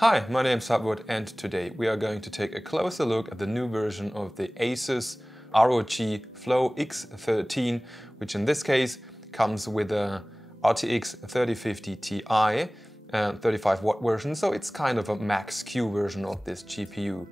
Hi, my name is Hubwood and today we are going to take a closer look at the new version of the Asus ROG Flow X13, which in this case comes with a RTX 3050 Ti uh, 35 watt version, so it's kind of a max-Q version of this GPU.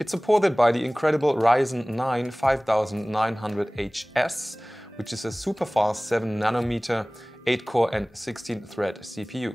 It's supported by the incredible Ryzen 9 5900HS, which is a super fast 7 nanometer, 8 core and 16 thread CPU.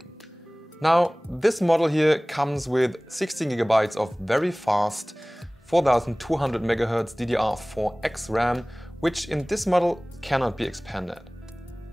Now, this model here comes with 16 gigabytes of very fast 4200 MHz DDR4X RAM, which in this model cannot be expanded.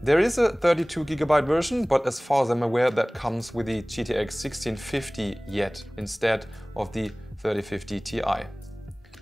There is a 32 gigabyte version, but as far as I'm aware, that comes with the GTX 1650 yet, instead of the 3050 Ti.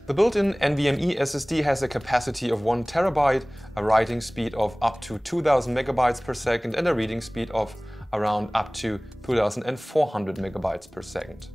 The built-in NVMe SSD has a capacity of 1 terabyte, a writing speed of up to 2000 megabytes per second and a reading speed of around up to 2400 megabytes per second.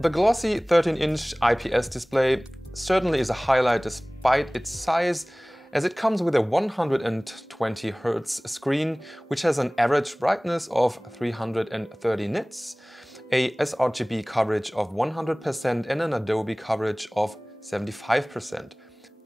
The glossy 13-inch IPS display certainly is a highlight despite its size as it comes with a 120 Hz screen which has an average brightness of 330 nits, a sRGB coverage of 100% and an Adobe coverage of 75%.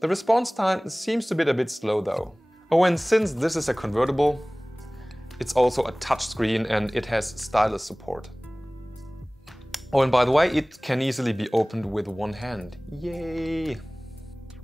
The response time seems to be a bit slow though. Oh and since this is a convertible, it's also a touchscreen and it has stylus support. Oh, and by the way, it can easily be opened with one hand. Yay!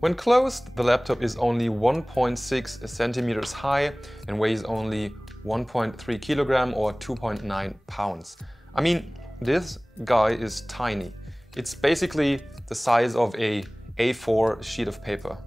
When closed, the laptop is only 1.6 centimeters high and weighs only 1.3 kilogram or 2.9 pounds. I mean, this guy is tiny. It's basically the size of a A4 sheet of paper.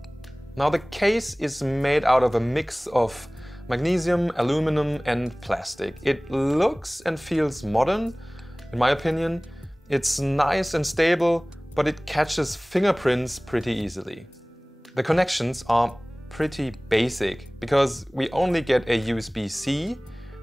Now the case is made out of a mix of magnesium, aluminum and plastic. It looks and feels modern, in my opinion. It's nice and stable, but it catches fingerprints pretty easily. The connections are pretty basic because we only get a USB-C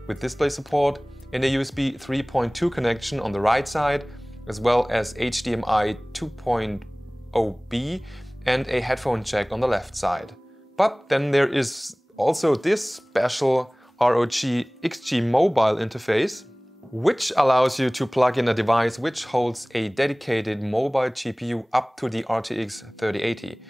with display support and a USB 3.2 connection on the right side, as well as HDMI 2.0B and a headphone jack on the left side. But then there is also this special ROG XG mobile interface, which allows you to plug in a device which holds a dedicated mobile GPU up to the RTX 3080.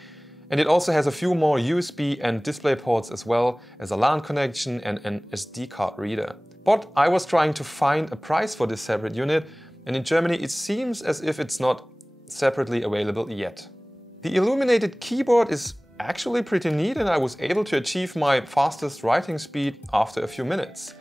And it also has a few more USB and display ports as well as a LAN connection and an SD card reader. But I was trying to find a price for this separate unit and in Germany it seems as if it's not separately available yet. The illuminated keyboard is actually pretty neat and I was able to achieve my fastest writing speed after a few minutes.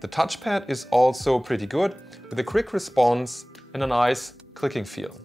The touchpad is also pretty good with a quick response and a nice clicking feel.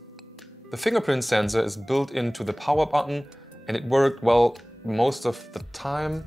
The fingerprint sensor is built into the power button and it worked well most of the time,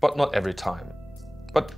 but not every time. But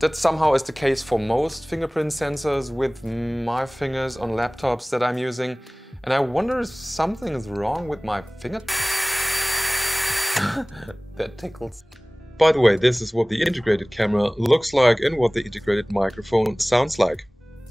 that somehow is the case for most fingerprint sensors with my fingers on laptops that I'm using. And I wonder if something is wrong with my finger. that tickles. By the way, this is what the integrated camera looks like and what the integrated microphone sounds like.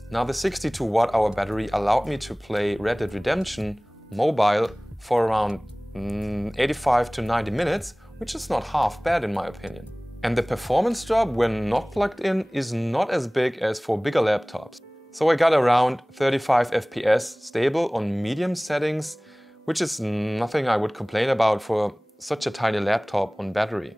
Now the 62 watt hour battery allowed me to play Red Dead Redemption mobile for around mm, 85 to 90 minutes, which is not half bad in my opinion. And the performance drop when not plugged in is not as big as for bigger laptops. So I got around 35 FPS stable on medium settings, which is nothing I would complain about for such a tiny laptop on battery.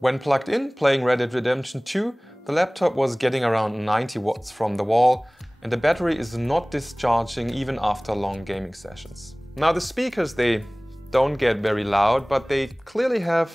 When plugged in, playing Red Dead Redemption 2, the laptop was getting around 90 watts from the wall and the battery is not discharging even after long gaming sessions. Now the speakers, they don't get very loud, but they clearly have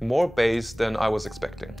more bass than I was expecting.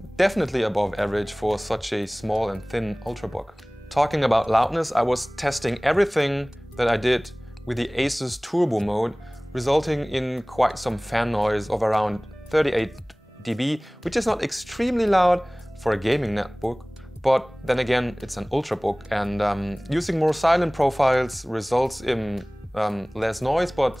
Definitely above average for such a small and thin Ultrabook. Talking about loudness, I was testing everything that I did with the Asus Turbo mode resulting in quite some fan noise of around 38 dB, which is not extremely loud for a gaming netbook, but then again, it's an ultrabook and um, using more silent profiles results in um, less noise but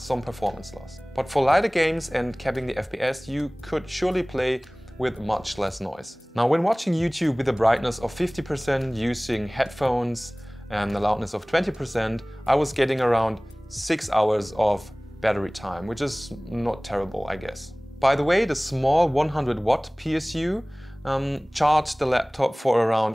some performance loss. But for lighter games and capping the FPS, you could surely play with much less noise. Now when watching YouTube with a brightness of 50% using headphones and a loudness of 20%, I was getting around 6 hours of battery time, which is not terrible, I guess. By the way, the small 100 watt PSU um, charged the laptop for around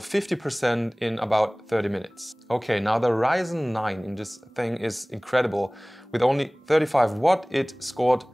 50% in about 30 minutes. Okay, now the Ryzen 9 in this thing is incredible. With only 35 watt, it scored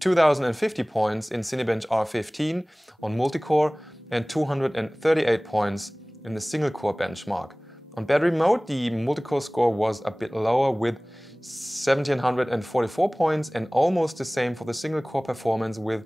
2050 points in Cinebench R15 on multi-core and 238 points in the single-core benchmark. On battery mode, the multi-core score was a bit lower with 1744 points and almost the same for the single-core performance with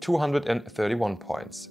231 points.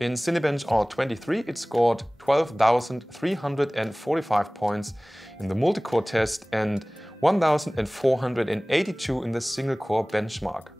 In Cinebench R23 it scored 12,345 points in the multi-core test and 1,482 in the single-core benchmark.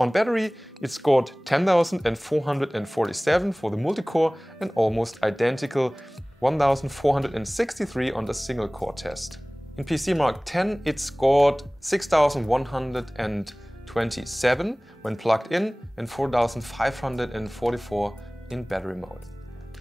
On battery, it scored 10,447 for the multi-core and almost identical 1,463 on the single-core test. In PCMark 10, it scored 6,127 when plugged in and 4,544 in battery mode.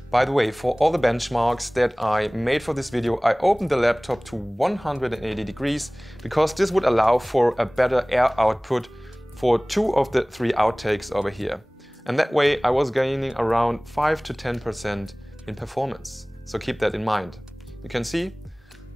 By the way, for all the benchmarks that I made for this video, I opened the laptop to 180 degrees because this would allow for a better air output for two of the three outtakes over here. And that way I was gaining around 5 to 10% in performance. So keep that in mind. You can see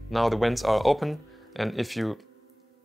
now the vents are open and if you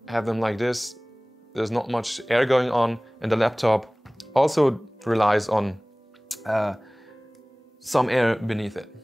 have them like this, there's not much air going on and the laptop also relies on uh, some air beneath it.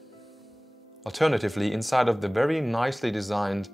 Alternatively, inside of the very nicely designed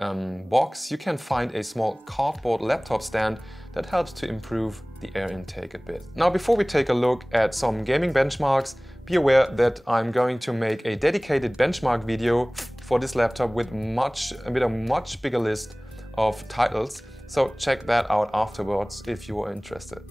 um, box, you can find a small cardboard laptop stand that helps to improve the air intake a bit. Now, before we take a look at some gaming benchmarks, be aware that I'm going to make a dedicated benchmark video for this laptop with much, with a much bigger list of titles. So check that out afterwards if you are interested.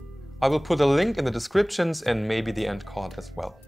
I will put a link in the descriptions and maybe the end card as well.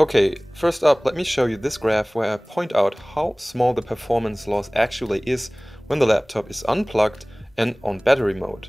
Okay, first up, let me show you this graph where I point out how small the performance loss actually is when the laptop is unplugged and on battery mode.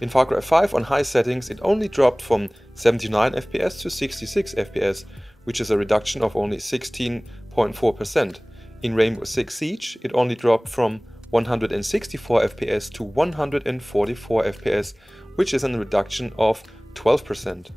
In Far Cry 5 on high settings it only dropped from 79 FPS to 66 FPS, which is a reduction of only 16.4%. In Rainbow Six Siege it only dropped from 164 FPS to 144 FPS, which is a reduction of 12%.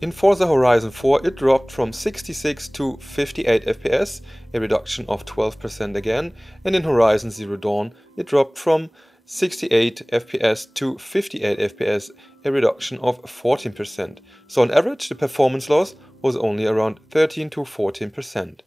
In Forza Horizon 4 it dropped from 66 to 58 FPS, a reduction of 12% again, and in Horizon Zero Dawn it dropped from 68 FPS to 58 FPS, a reduction of 14%. So on average the performance loss was only around 13 to 14%.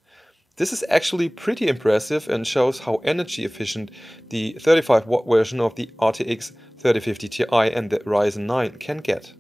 This is actually pretty impressive and shows how energy efficient the 35 watt version of the RTX 3050 Ti and the Ryzen 9 can get.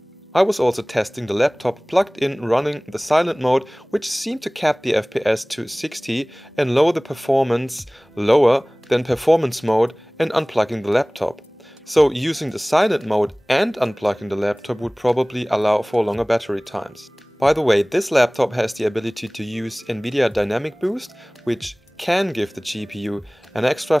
I was also testing the laptop plugged in running the silent mode which seemed to cap the FPS to 60 and lower the performance lower than performance mode and unplugging the laptop. So using the silent mode and unplugging the laptop would probably allow for longer battery times. By the way, this laptop has the ability to use NVIDIA Dynamic Boost, which can give the GPU an extra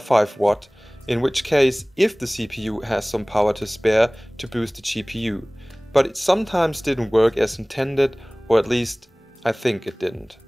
5 watt, in which case if the CPU has some power to spare to boost the GPU. But it sometimes didn't work as intended, or at least I think it didn't.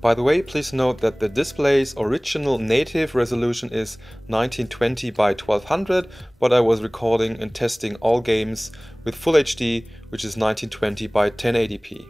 By the way, please note that the display's original native resolution is 1920 by 1200, but I was recording and testing all games with Full HD, which is 1920 by 1080p.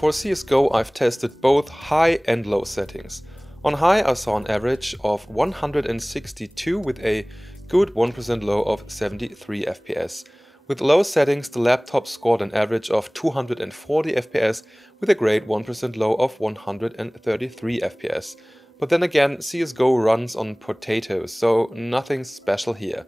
For CSGO I've tested both high and low settings. On high I saw an average of 162 with a good 1% low of 73 FPS. With low settings the laptop scored an average of 240 FPS with a great 1% low of 133 FPS. But then again CSGO runs on potatoes so nothing special here.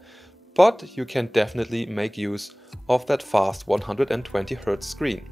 But you can definitely make use of that fast 120Hz screen.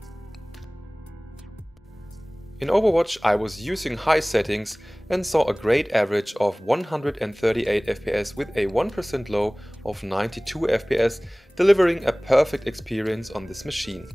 In Overwatch I was using high settings and saw a great average of 138 FPS with a 1% low of 92 FPS, delivering a perfect experience on this machine.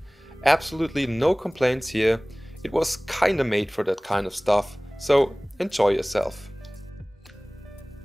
Absolutely no complaints here, it was kinda made for that kind of stuff, so enjoy yourself.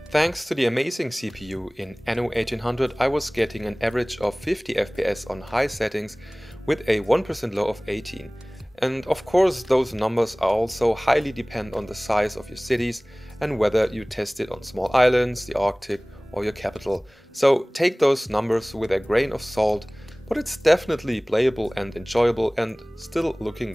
Thanks to the amazing CPU in Anno 1800 I was getting an average of 50 FPS on high settings with a 1% low of 18. And of course those numbers are also highly depend on the size of your cities and whether you test it on small islands, the Arctic or your capital. So take those numbers with a grain of salt, but it's definitely playable and enjoyable and still looking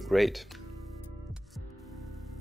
great.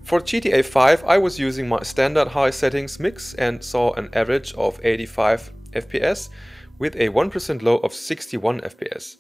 For GTA 5 I was using my standard high settings mix and saw an average of 85 FPS with a 1% low of 61 FPS.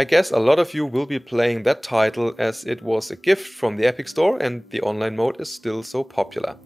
I guess a lot of you will be playing that title as it was a gift from the Epic Store and the online mode is still so popular.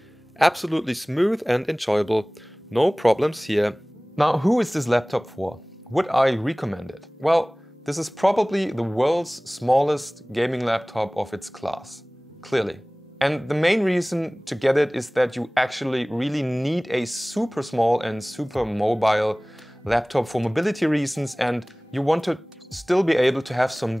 Absolutely smooth and enjoyable, no problems here. Now who is this laptop for? Would I recommend it? Well, this is probably the world's smallest gaming laptop of its class, clearly. And the main reason to get it is that you actually really need a super small and super mobile laptop for mobility reasons and you want to still be able to have some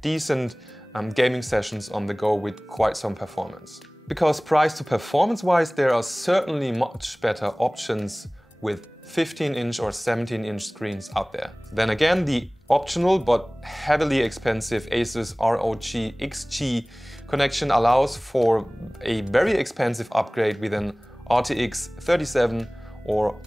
decent um, gaming sessions on the go with quite some performance. Because price to performance wise, there are certainly much better options with 15 inch or 17 inch screens out there. Then again, the optional but heavily expensive Asus ROG XG connection allows for a very expensive upgrade with an RTX 3070 or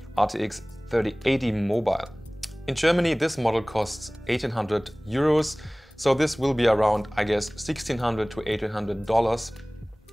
RTX 3080 mobile. In Germany, this model costs 1800 euros. So this will be around, I guess, 1600 to 1800 dollars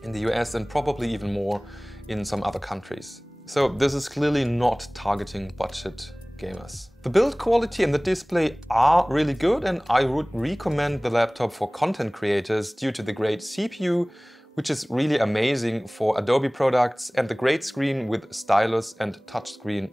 in the US and probably even more in some other countries. So this is clearly not targeting budget gamers. The build quality and the display are really good and I would recommend the laptop for content creators due to the great CPU, which is really amazing for Adobe products and the great screen with stylus and touchscreen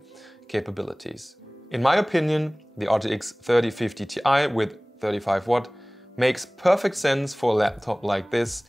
capabilities. In my opinion, the RTX 3050 Ti with 35 watt makes perfect sense for a laptop like this,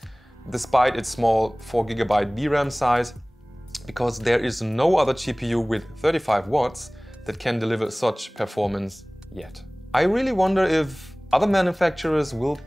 despite its small 4GB VRAM size, because there is no other GPU with 35 watts that can deliver such performance yet. I really wonder if other manufacturers will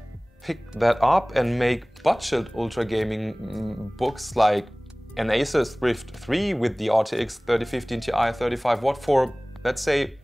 pick that up and make budget ultra gaming mm, books like an Acer Swift 3 with the RTX 3050 Ti 35 watt for, let's say,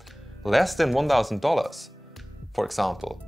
less than $1,000, for example.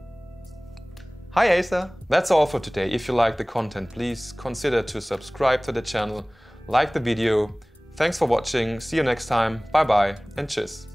Hi Acer! That's all for today. If you like the content, please consider to subscribe to the channel, like the video. Thanks for watching, see you next time, bye bye and tschüss.